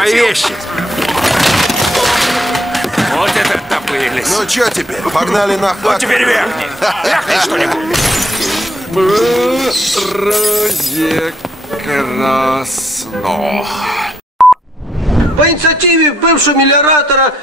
Мои вещи. Вот это добылись. Ну что теперь? Погнали на Вот хату. теперь верхни. Верхни что-нибудь. Прекрасно. По инициативе бывшего мелиоратора,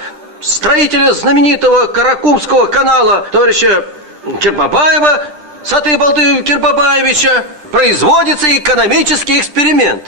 строителя знаменитого Каракумского канала, товарища Кербабаева, Саты-Балды Кербабаевича, производится экономический эксперимент.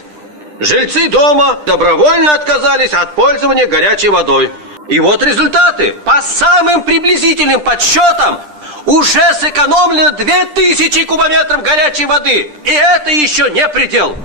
Жильцы дома добровольно отказались от пользования горячей водой. И вот результаты. По самым приблизительным подсчетам, уже сэкономлено 2000 кубометров горячей воды. И это еще не предел.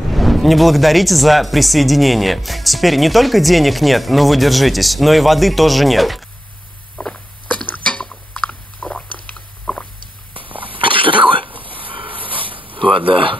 Не благодарите за присоединение. Теперь не только денег нет, но вы держитесь, но и воды тоже нет. Что такое? Вода.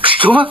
Что?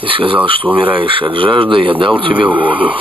Ты сказал, что умираешь от жажды, я дал тебе воду.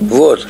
Вот.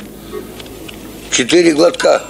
Четыре глотка.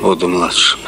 Воду младшим.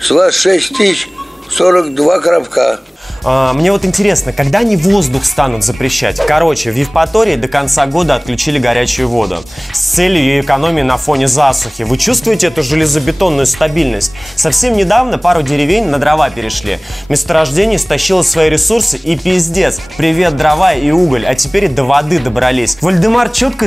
С вас шесть тысяч сорок два коробка. А, Мне вот интересно, когда они воздух станут запрещать? Короче, в Евпатории до конца года отключили горячую воду с целью ее экономии на фоне засухи. Вы чувствуете эту железобетонную стабильность? Совсем недавно пару деревень на дрова перешли. Месторождение стащило свои ресурсы и пиздец. Привет, дрова и уголь, а теперь и до воды добрались. Вальдемар четко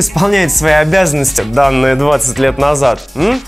исполняет свои обязанности, данные 20 лет назад. М?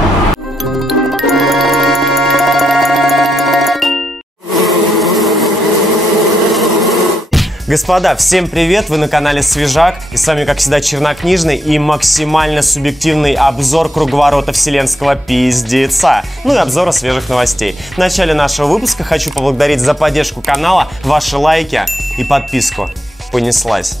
Господа, всем привет! Вы на канале Свежак. И с вами, как всегда, чернокнижный и максимально субъективный обзор круговорота вселенского пиздеца. Ну и обзора свежих новостей. В начале нашего выпуска хочу поблагодарить за поддержку канала, ваши лайки и подписку. Понеслась.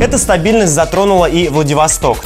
Эта стабильность затронула и Владивосток.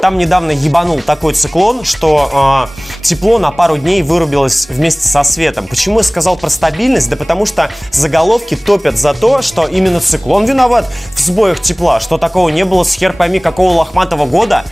Там недавно ебанул такой циклон, что э, тепло на пару дней вырубилось вместе со светом. Почему я сказал про стабильность? Да потому что заголовки топят за то, что именно циклон виноват в сбоях тепла, что такого не было с хер пойми какого лохматого года.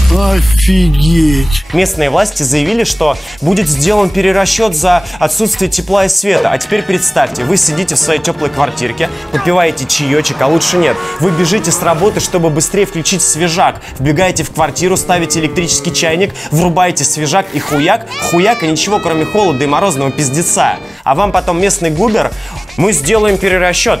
Офигеть. Местные власти заявили, что будет сделан перерасчет за отсутствие тепла и света. А теперь представьте, вы сидите в своей теплой квартирке, попиваете чаечек, а лучше нет. Вы бежите с работы, чтобы быстрее включить свежак. Вбегаете в квартиру, ставите электрический чайник, врубаете свежак и хуяк, хуяк и ничего, кроме холода и морозного пиздеца. А вам потом местный губер, мы сделаем перерасчет.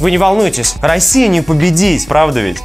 Вы не волнуйтесь, Россия не победить, правда ведь?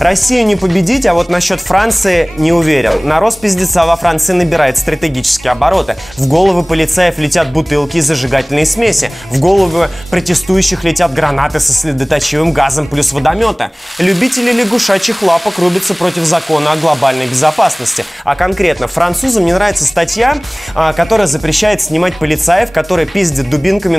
Россию не победить, а вот насчет Франции не уверен. На рост пиздеца во Франции набирает стратегические обороты. В головы полицаев летят бутылки и зажигательные смеси. В головы протестующих летят гранаты со следоточивым газом плюс водометы. Любители лягушачьих лапок рубятся против закона о глобальной безопасности. А конкретно французам не нравится статья, а, которая запрещает снимать полицаев, которые пиздят дубинками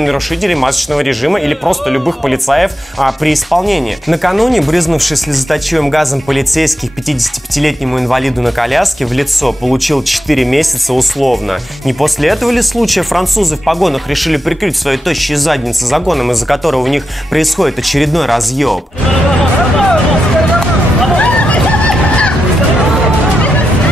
нарушителей масочного режима или просто любых полицаев а, при исполнении. Накануне, брызнувший слезоточивым газом полицейский 55-летнему инвалиду на коляске в лицо получил 4 месяца условно. Не после этого ли случая французы в погонах решили прикрыть свои тощие задницы законом, из-за которого у них происходит очередной разъеб?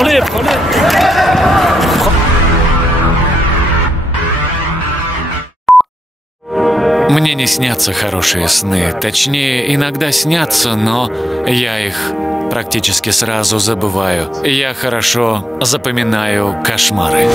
Мне не снятся хорошие сны. Точнее, иногда снятся, но я их практически сразу забываю. Я хорошо запоминаю кошмары.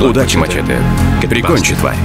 Удачи, мачете. Прикончи тварь.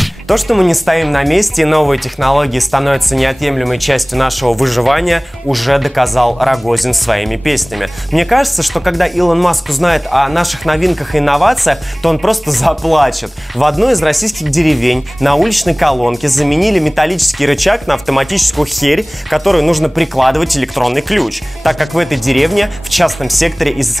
То, что мы не стоим на месте и новые технологии становятся неотъемлемой частью нашего выживания, уже доказал Рогозин своими песнями. Мне кажется, что когда Илон Маск узнает о наших новинках и инновациях, то он просто заплачет. В одной из российских деревень на уличной колонке заменили металлический рычаг на автоматическую херь, которую нужно прикладывать электронный ключ, так как в этой деревне в частном секторе из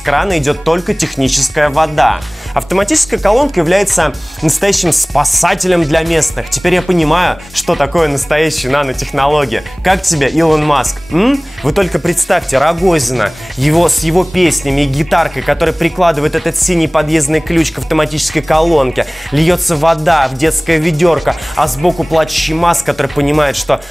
крана идет только техническая вода. Автоматическая колонка является настоящим спасателем для местных. Теперь я понимаю, что такое настоящая нанотехнология. Как тебе, Илон Маск? М? Вы только представьте Рогозина, его с его песнями и гитаркой, который прикладывает этот синий подъездный ключ к автоматической колонке. Льется вода в детское ведерко, а сбоку плачущий Маск, который понимает, что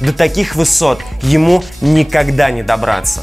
до таких высот ему никогда не добраться.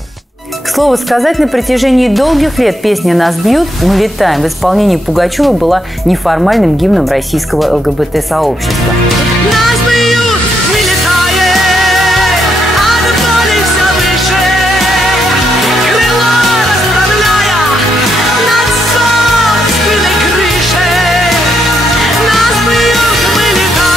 К слову сказать, на протяжении долгих лет песня «Нас бьют, мы летаем» в исполнении Пугачева была неформальным гимном российского ЛГБТ-сообщества.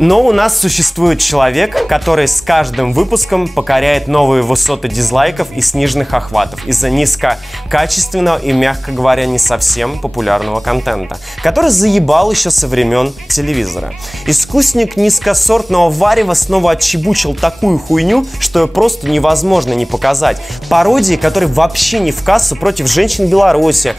Но у нас существует человек, который с каждым выпуском покоряет новые высоты дизлайков и сниженных охватов из-за низкокачественного и, мягко говоря, не совсем популярного контента, который заебал еще со времен телевизора. Искусник низкосортного варева снова отчебучил такую хуйню, что ее просто невозможно не показать. Пародии, которые вообще не в кассу против женщин Беларуси.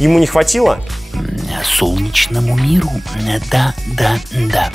Ему не хватило? Солнечному миру? Да, да, да.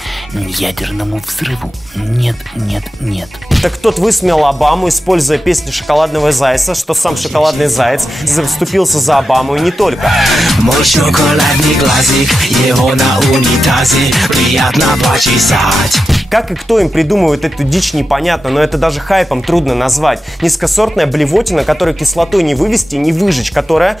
Ядерному взрыву? Нет, нет, нет. Так тот высмеял Обаму, используя песню «Шоколадного зайца», что сам шоколадный заяц заступился за Обаму и не только. Мой шоколадный глазик, его на унитазе приятно почесать. Как и кто им придумывает эту дичь, непонятно, но это даже хайпом трудно назвать. Низкосортная блевотина, которую кислотой не вывести, не выжечь, которая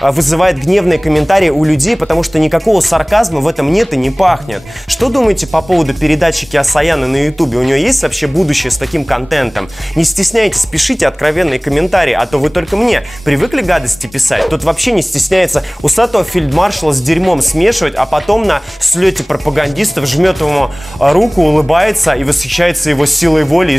а, вызывает гневные комментарии у людей, потому что никакого сарказма в этом нет и не пахнет. Что думаете по поводу передачи Киасаяна на ютубе? У нее есть вообще будущее с таким контентом? Не стесняйтесь, пишите откровенные комментарии, а то вы только мне привыкли гадости писать. Тут вообще не стесняется усатого фельдмаршала с дерьмом смешивать, а потом на слете пропагандистов жмет ему а, руку, улыбается и восхищается его силой воли и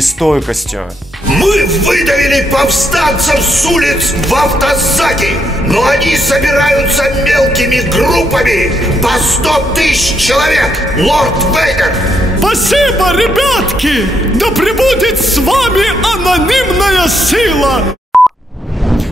стойкостью. Мы выдавили повстанцев с улиц в автозаки, но они собираются мелкими группами по 100 тысяч человек, лорд Вейдер. Спасибо, ребятки! Да пребудет с вами анонимная сила!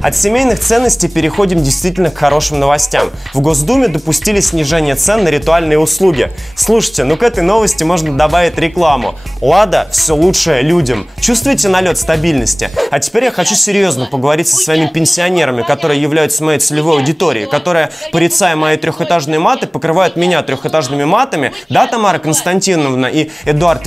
От семейных ценностей переходим действительно к хорошим новостям. В Госдуме допустили снижение цен на ритуальные услуги. Слушайте, ну к этой новости можно добавить рекламу. Лада – все лучшее людям. Чувствуете налет стабильности? А теперь я хочу серьезно поговорить со своими пенсионерами, которые являются моей целевой аудиторией, которая, порицая мои трехэтажные маты, покрывают меня трехэтажными матами. Да, Тамара Константиновна и Эдуард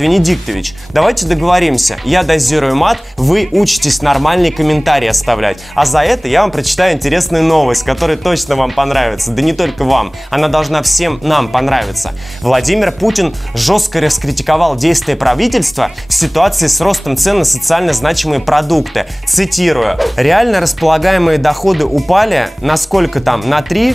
Венедиктович? Давайте договоримся. Я дозирую мат, вы учитесь нормальные комментарии оставлять. А за это я вам прочитаю интересную новость, которая точно вам понравится. Да не только вам, она должна всем нам понравиться. Владимир Путин жестко раскритиковал действия правительства в ситуации с ростом цен на социально значимые продукты. Цитирую. Реально располагаемые доходы упали на сколько там? На 3,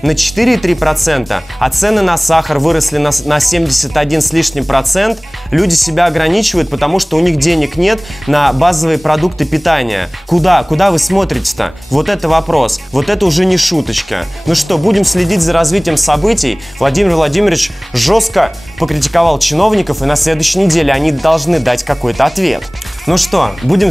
на 4,3%, а цены на сахар выросли на, на 71 с лишним процент. Люди себя ограничивают, потому что у них денег нет на базовые продукты питания. Куда? Куда вы смотрите-то? Вот это вопрос. Вот это уже не шуточка. Ну что, будем следить за развитием событий. Владимир Владимирович жестко покритиковал чиновников, и на следующей неделе они должны дать какой-то ответ. Ну что, будем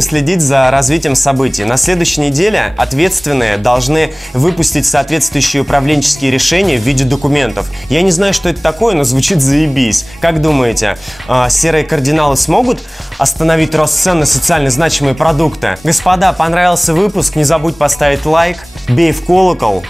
следить за развитием событий. На следующей неделе ответственные должны выпустить соответствующие управленческие решения в виде документов. Я не знаю, что это такое, но звучит заебись. Как думаете, э, серые кардиналы смогут остановить рост цен на социально значимые продукты? Господа, понравился выпуск? Не забудь поставить лайк, бей в колокол.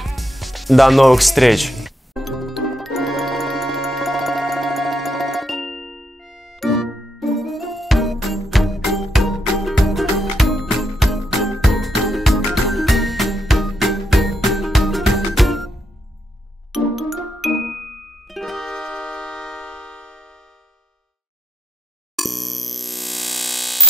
До новых встреч!